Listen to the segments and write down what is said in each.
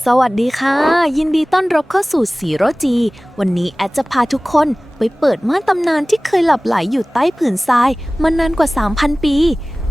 สวัสดีค่ะ ยินดีต้อนรับเข้าสู่สีโรจี วันนี้แอดจะพาทุกคนไปเปิดม่านตำนานที่เคยหลับไหลอยู่ใต้ผืนทรายมานานกว่า 3,000 ปี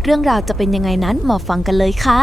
เรื่องราวจะเป็นยังไงนั้นมาฟังกันเลยค่ะ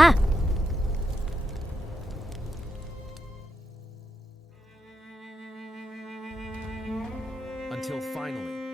until finally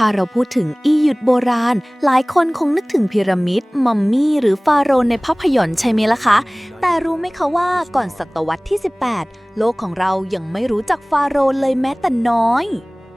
ถ้าเราพูดถึงอียิปต์โบราณ หลายคนคงนึกถึงพีระมิด มัมมี่ หรือฟาโรห์ในภาพยนตร์ใช่ไหมล่ะคะ แต่รู้ไหมคะว่าก่อนศตวรรษที่ 18 โลกของเรายังไม่รู้จักฟาโรห์เลยแม้แต่น้อย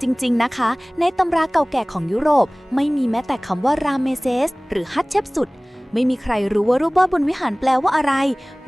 จริง ๆ นะคะ ในตำราเก่าแก่ของยุโรป ไม่มีแม้แต่คำว่า รามเมเซส หรือฮัตเชปสุด ไม่มีใครรู้ว่ารูปวาดบนวิหารแปลว่าอะไร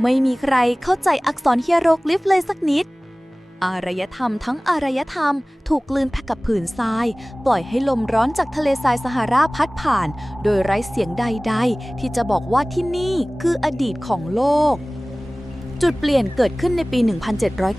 ไม่มีใครเข้าใจอักษรเฮียโรกลิฟเลยสักนิด อารยธรรมทั้งอารยธรรม ถูกกลืนไปกับผืนทราย ปล่อยให้ลมร้อนจากทะเลทรายซาฮาราพัดผ่าน โดยไร้เสียงใด ๆ ที่จะบอกว่าที่นี่คืออดีตของโลก จุดเปลี่ยนเกิดขึ้นในปี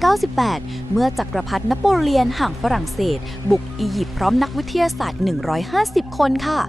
1798 เมื่อจักรพรรดินโปเลียนห่างฝรั่งเศส บุกอียิปต์พร้อมนักวิทยาศาสตร์ 150 คนค่ะ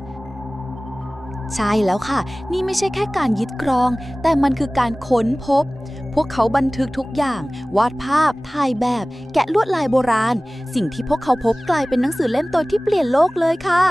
ใช่แล้วค่ะ นี่ไม่ใช่แค่การยึดครอง แต่มันคือการค้นพบ พวกเขาบันทึกทุกอย่าง วาดภาพ ถ่ายแบบ แกะลวดลายโบราณ สิ่งที่พวกเขาพบกลายเป็นหนังสือเล่มโตที่เปลี่ยนโลกเลยค่ะ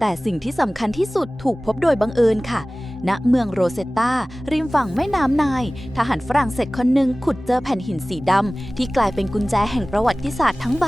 แต่สิ่งที่สำคัญที่สุดถูกพบโดยบังเอิญค่ะ ณ เมืองโรเซตตาริมฝั่งแม่น้ำไนาย ทหารฝรั่งเศสคนหนึ่งขุดเจอแผ่นหินสีดำที่กลายเป็นกุญแจแห่งประวัติศาสตร์ทั้งใบ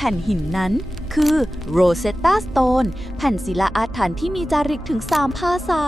ผ่นหินนั้นคือโรเซตตาสโตนแผ่นศิลาอาถรรพ์ที่มีจารึกถึง 3 ภาษา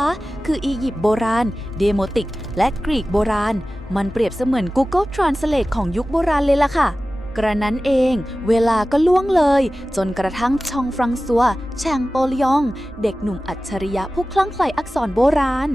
คืออียิปต์โบราณ เดโมติก และกรีกโบราณ มันเปรียบเสมือน Google Translate ของยุคโบราณเลยล่ะค่ะ กระนั้นเอง เวลาก็ล่วงเลย จนกระทั่งชองฟรังซัวแชงโปลยอง เด็กหนุ่มอัจฉริยะผู้คลั่งไคล้อักษรโบราณ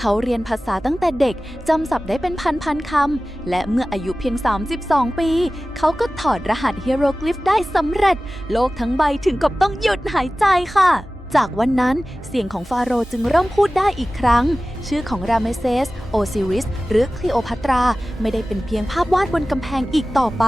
เขาเรียนภาษาตั้งแต่เด็กจำศัพท์ได้เป็นพันๆคำ และเมื่ออายุเพียง 32 ปี เขาก็ถอดรหัสเฮโรกลิฟได้สำเร็จ โลกทั้งใบถึงกับต้องหยุดหายใจค่ะ จากวันนั้นเสียงของฟาโรห์จึงเริ่มพูดได้อีกครั้ง ชื่อของราเมเซส โอซิริส หรือคลีโอพัตรา ไม่ได้เป็นเพียงภาพวาดบนกำแพงอีกต่อไป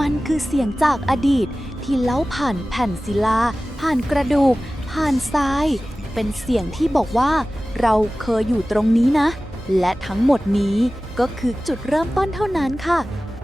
มันคือเสียงจากอดีต ที่เล่าผ่านแผ่นศิลา ผ่านกระดูก ผ่านทราย เป็นเสียงที่บอกว่า เราเคยอยู่ตรงนี้นะ และทั้งหมดนี้ก็คือจุดเริ่มต้นเท่านั้นค่ะ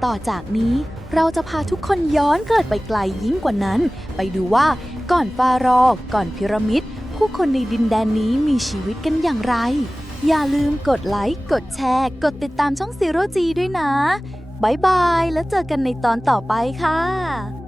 ต่อจากนี้เราจะพาทุกคนย้อนเกิดไปไกลยิ่งกว่านั้น ไปดูว่าก่อนฟาโรห์ก่อนพีระมิด ผู้คนในดินแดนนี้มีชีวิตกันอย่างไร อย่าลืมกดไลค์ กดแชร์ กดติดตามช่องซีโรจีด้วยนะบายบาย แล้วเจอกันในตอนต่อไปค่ะ